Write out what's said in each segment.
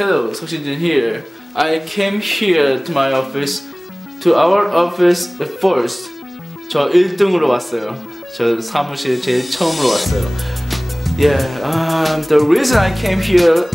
Hello, Seokjin here. I came here to my office, to our office first. 저 1등으로 왔어요. 저 사무실 제일 처음으로 왔어요. Yeah, um, the reason I came here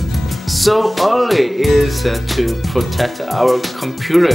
so early is uh, to protect our computer.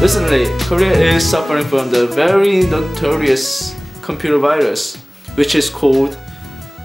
Recently, Korea is suffering from the very notorious computer virus, which is called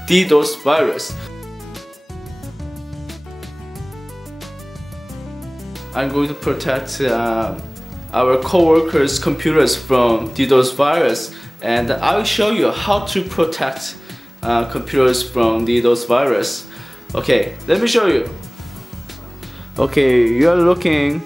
DDoS virus. I'm going to protect uh, our coworkers' computers from DDoS virus, and I'll show you how to protect uh, computers from DDoS virus. Okay, let me show you. Okay, you're looking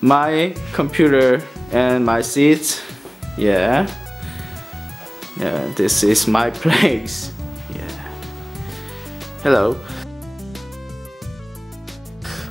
my computer and my seat. Yeah. Yeah, this is my place. Yeah. Hello.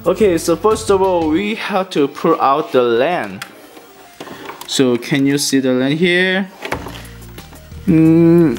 Okay, so first of all, we have to pull out the LAN. So can you see the LAN here? Mm.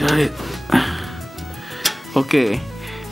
Got it. Okay,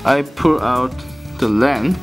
I pull out the LAN.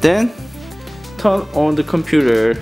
Then turn on the computer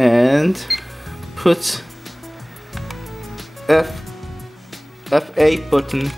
and put F F8 button.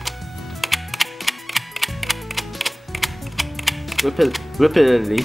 Repeatedly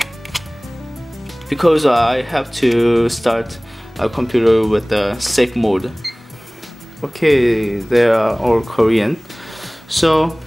because I have to start a computer with the safe mode. Okay they are all Korean. So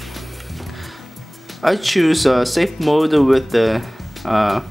I choose a safe mode with the uh,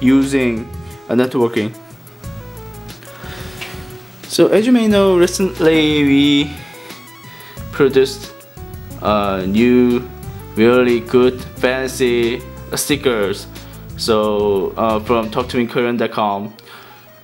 using a networking so as you may know recently we produced uh, new really good fancy stickers. So uh, from talktomekorean.com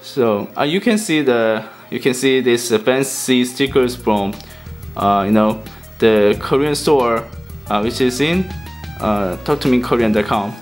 so uh, you can see the you can see these fancy stickers from uh, you know the Korean store uh, which is in uh, talktomekorean.com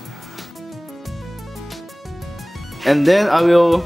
and then I will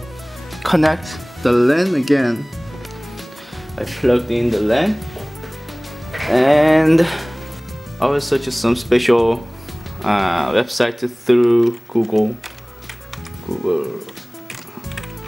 connect the LAN again I plugged in the LAN and I will search some special uh, website through Google. Google.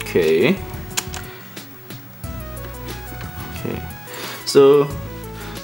Okay. Okay. So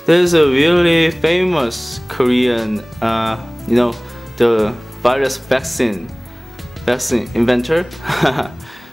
there's a really famous Korean uh, you know the virus vaccine vaccine inventor.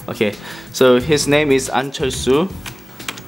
Okay. So his name is An Chol-su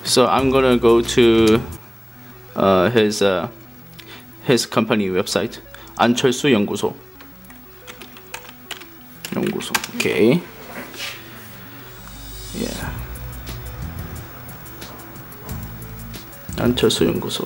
so I'm gonna go to uh, his uh, his company website 안철수 연구소 연구소 okay yeah 안철수 연구소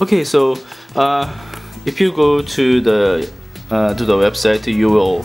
okay so uh, if you go to the uh, to the website you will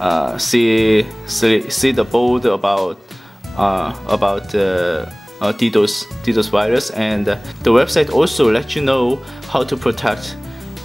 uh, see, see see the board about uh, about uh, uh, DDoS, DDoS virus and uh, the website also lets you know how to protect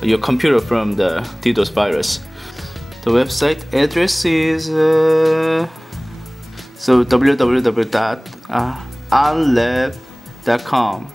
your computer from the DDoS virus. The website address is uh, so www.ahnlab.com.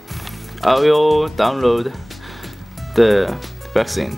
I will download the vaccine.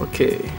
Okay.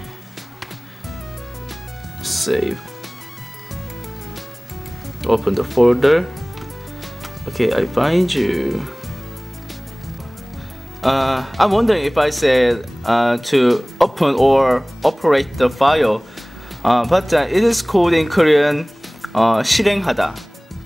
Save open the folder okay I find you uh, I'm wondering if I said uh, to open or operate the file uh, but uh, it is called in Korean 어, 실행하다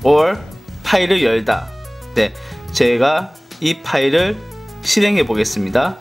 or 파일을 열다 네, 제가 이 파일을 실행해 보겠습니다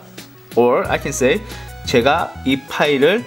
or I can say 제가 이 파일을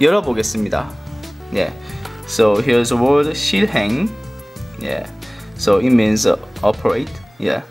열어 보겠습니다 네. So here's the word 실행. Yeah. So it means uh, operate. Yeah.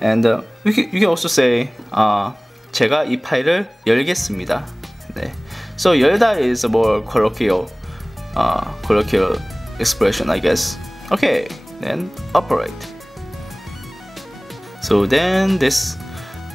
And uh, you, can, you can also say uh, 제가 이 파일을 열겠습니다. 네. So 열다 is a more colloquial, uh, colloquial expression, I guess. Okay. Then operate. So then this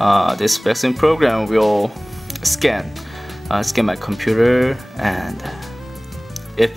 uh, this vaccine program will scan uh, scan my computer and if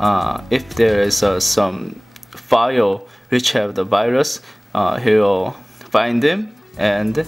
uh, if there is uh, some file which have the virus uh, he will find them and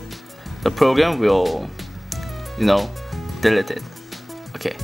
the program will you know delete it. Okay.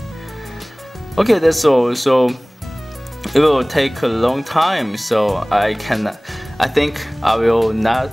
Okay that's all. So it will take a long time. So I can I think I will not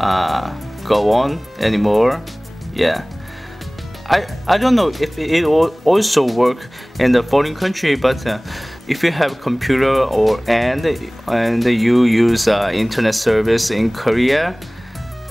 uh, go on anymore. Yeah. I, I don't know if it will also work in the foreign country but uh, if you have computer or and and you use uh, internet service in Korea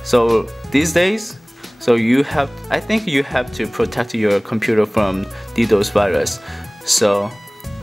so these days so you have I think you have to protect your computer from DDoS virus so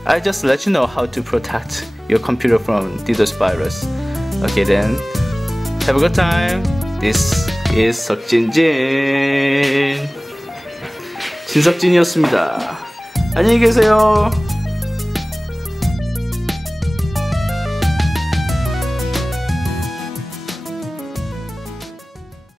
I just let you know how to protect your computer from DDoS virus okay then have a good time this is 석진진 진석진이었습니다 안녕히 계세요